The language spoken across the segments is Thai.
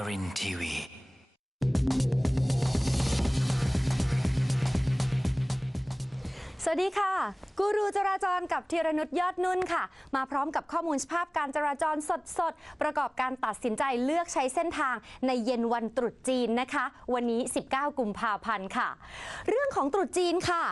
Amarin Tiwi. วัสดีค่ะ กูรูจราจรกับธีรนุชยอดนุ่นค่ะ มาพร้อมกับข้อมูลสภาพการจราจรสดๆ ประกอบการตัดสินใจเลือกใช้เส้นทางในเย็นวันตรุษจีนนะคะ วันนี้ 19 กุมภาพันธ์ค่ะ เรื่องของตรุษจีนค่ะ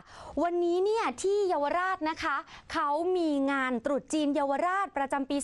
วันนี้เนี่ยที่เยาวราชนะคะ เขามีงานตรุษจีนเยาวราชประจำปี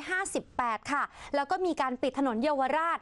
2558 ค่ะ แล้วก็มีการปิดถนนเยาวราช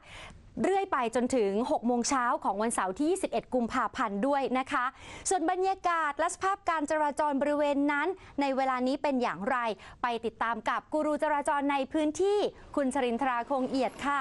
เรื่อยไปจนถึง 6 โมงเช้าของวันเสาร์ที่ 21 กุมภาพันธ์ด้วยนะคะ ส่วนบรรยากาศและสภาพการจราจรบริเวณนั้น ในเวลานี้เป็นอย่างไร ไปติดตามกับกูรูจราจรในพื้นที่ คุณชรินทราคงเอียดค่ะ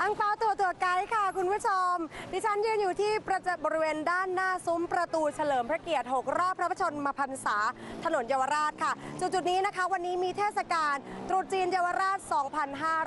อังเปาตัวตัวไกด์ค่ะ คุณผู้ชม ดิฉันยืนอยู่ที่ประจบริเวณด้านหน้าซุ้มประตูเฉลิมพระเกียรติ 6 รอบพระชนมพรรษา ถนนเยาวราชค่ะ จุดจุดนี้นะคะ วันนี้มีเทศกาลตรุษจีนเยาวราช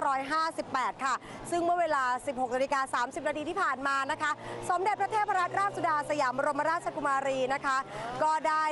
2558 ค่ะ ซึ่งเมื่อเวลา 16นาฬิกา30 นาทีที่ผ่านมานะคะ สมเด็จพระเทพรัตนราชสุดาสยามบรมราชกุมารีนะคะ ก็ได้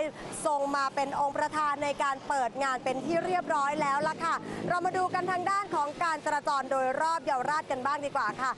ทรงมาเป็นองค์ประธานในการเปิดงานเป็นที่เรียบร้อยแล้วล่ะค่ะ เรามาดูกันทางด้านของการจราจรโดยรอบเยาวราชกันบ้างดีกว่าค่ะ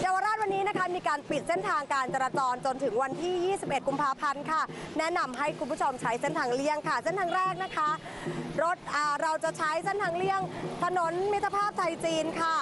เยาวราชวันนี้นะคะมีการปิดเส้นทางการจราจรจนถึงวันที่ 21 กุมภาพันธ์ค่ะ แนะนำให้คุณผู้ชมใช้เส้นทางเลี่ยงค่ะ เส้นทางแรกนะคะ รถเราจะใช้เส้นทางเลี่ยง ถนนมิตรภาพไทยจีนค่ะ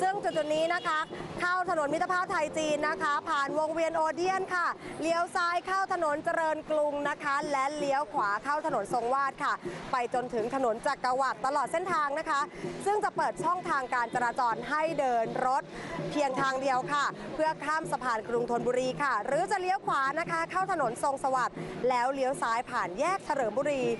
ซึ่งจุดนี้นะคะเข้าถนนมิตรภาพไทยจีนนะคะ ผ่านวงเวียนโอเดียนค่ะเลี้ยวซ้ายเข้าถนนเจริญกรุงนะคะ และเลี้ยวขวาเข้าถนนทรงวาดค่ะ ไปจนถึงถนนจักรวรรดิตลอดเส้นทางนะคะ ซึ่งจะเปิดช่องทางการจราจรให้เดินรถเพียงทางเดียวค่ะ เพื่อข้ามสะพานกรุงธนบุรีค่ะ หรือจะเลี้ยวขวานะคะ เข้าถนนทรงสวัสดิ์แล้วเลี้ยวซ้ายผ่านแยกเฉลิมบุรี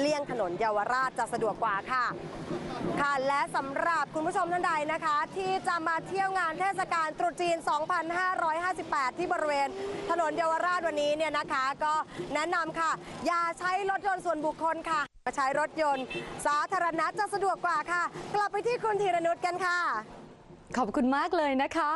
เลี่ยงถนนเยาวราชจะสะดวกกว่าค่ะค่ะและสำหรับคุณผู้ชมท่านใดนะคะ ที่จะมาเที่ยวงานเทศกาลตรุษจีน 2558 ที่บริเวณถนนเยาวราชวันนี้เนี่ยนะคะ ก็แนะนำค่ะ อย่าใช้รถยนต์ส่วนบุคคลค่ะมาใช้รถยนต์ สาธารณะจะสะดวกกว่าค่ะ กลับไปที่คุณธีรนุชกันค่ะ ขอบคุณมากเลยนะคะ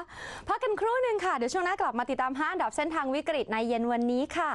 พักกันครู่หนึ่งค่ะ เดี๋ยวช่วงหน้ากลับมาติดตาม5อันดับเส้นทางวิกฤตในเย็นวันนี้ค่ะ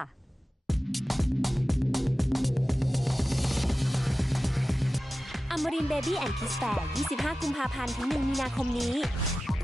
อมรินเบบี้แอนด์คิสแฟร์25 กุมภาพันธ์ถึง 1 มีนาคมนี้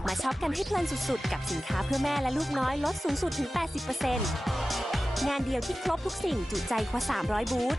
มาช็อปกันให้เพลินสุดๆ กับสินค้าเพื่อแม่และลูกน้อยลดสูงสุดถึง 80%งานเดียวที่ครบทุกสิ่งจุใจกว่า 300 บูธ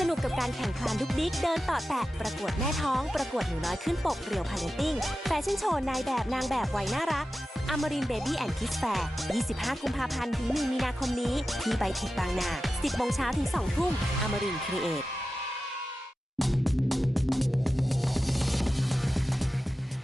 สนุกกับการแข่งขันดุกดิกเดินต่อแตะประกวดแม่ท้อง ประกวดหนูน้อยขึ้นปกเรียวพาเลนติ้งแฟชั่นโชว์นายแบบนางแบบวัยน่ารักอมรินเบบี้แอนด์คิสแฟร์25 กุมภาพันธ์ถึง 1 มีนาคมนี้ ที่ไบเทคบางนา 10โมงเช้าถึง 2 ทุ่มอมรินครีเอท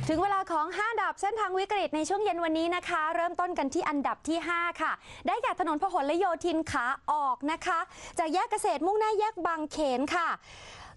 ถึงเวลาของ5อัน ดับเส้นทางวิกฤตในช่วงเย็นวันนี้นะคะ เริ่มต้นกันที่อันดับที่ 5 ค่ะ ได้แก่ถนนพหลโยธินขาออกนะคะ จากแยกเกษตรมุ่งหน้าแยกบางเขนค่ะ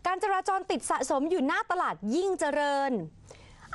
การจราจรติดสะสมอยู่หน้าตลาดยิ่งเจริญ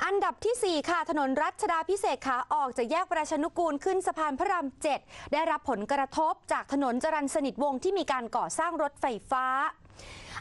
อันดับทีสี่4 ค่ะ ถนนรัชดาพิเศษขาออกจากแยกประชานุกูลขึ้นสะพานพระราม 7 ได้รับผลกระทบจากถนนจรัญสนิทวงที่มีการก่อสร้างรถไฟฟ้า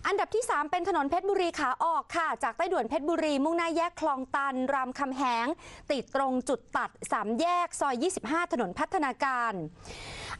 อันดับที่ 3 เป็นถนนเพชรบุรีขาออกค่ะ จากใต้ด่วนเพชรบุรี มุ่งหน้าแยกคลองตัน รามคำแหง ติดตรงจุดตัด 3 แยก ซอย 25 ถนนพัฒนาการ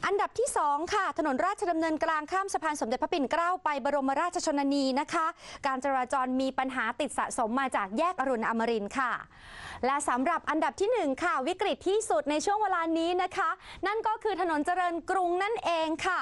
อันดับที่ 2 ค่ะ ถนนราชดำเนินกลางข้ามสะพานสมเด็จพระปิ่นเกล้าไปบรมราชชนนีนะคะ การจราจรมีปัญหาติดสะสมมาจากแยกอรุณอมรินค่ะ และสำหรับอันดับที่ 1 ค่ะ วิกฤตที่สุดในช่วงเวลานี้นะคะ นั่นก็คือถนนเจริญกรุงนั่นเองค่ะ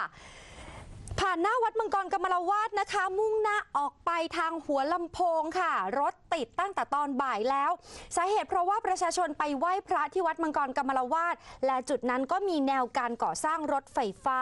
ผ่านหน้าวัดมังกรกำมะละวาดนะคะ มุ่งหน้าออกไปทางหัวลำโพงค่ะ รถติดตั้งแต่ตอนบ่ายแล้ว สาเหตุเพราะว่าประชาชนไปไหว้พระที่วัดมังกรกำมะละวาดและจุดนั้นก็มีแนวการก่อสร้างรถไฟฟ้า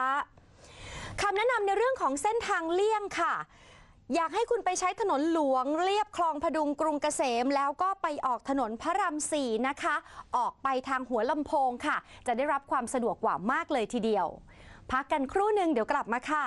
คำแนะนำในเรื่องของเส้นทางเลี่ยงค่ะอยากให้คุณไปใช้ถนนหลวงเรียบคลองพดุงกรุงเกษม แล้วก็ไปออกถนนพระรามสี่นะคะ ออกไปทางหัวลำโพงค่ะ จะได้รับความสะดวกกว่ามากเลยทีเดียว พักกันครู่หนึ่งเดี๋ยวกลับมาค่ะ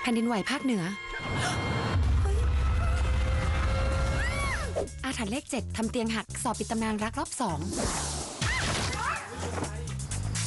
แผ่นดินไหวภาคเหนือ อาถรรพ์เลขเจ็ดทำเตียงหักสอบปิดตำนานรักรอบสอง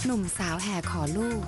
หนุ่มสาวแห่ขอลูก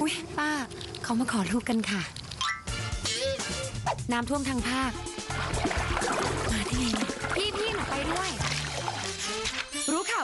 อุ๊ย ป้า เขามาขอลูกกันค่ะ น้ำท่วมทางภาค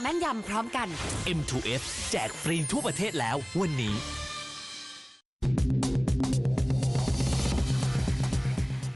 แม่นยำพร้อมกัน M2F แจกฟรีทั่วประเทศแล้ววันนี้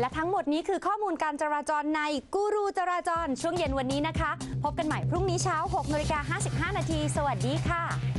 และทั้งหมดนี้คือข้อมูลการจราจรในกูรูจราจรช่วงเย็นวันนี้นะคะ พบกันใหม่พรุ่งนี้เช้า6นาฬิกา55นาทีสวัสดีค่ะ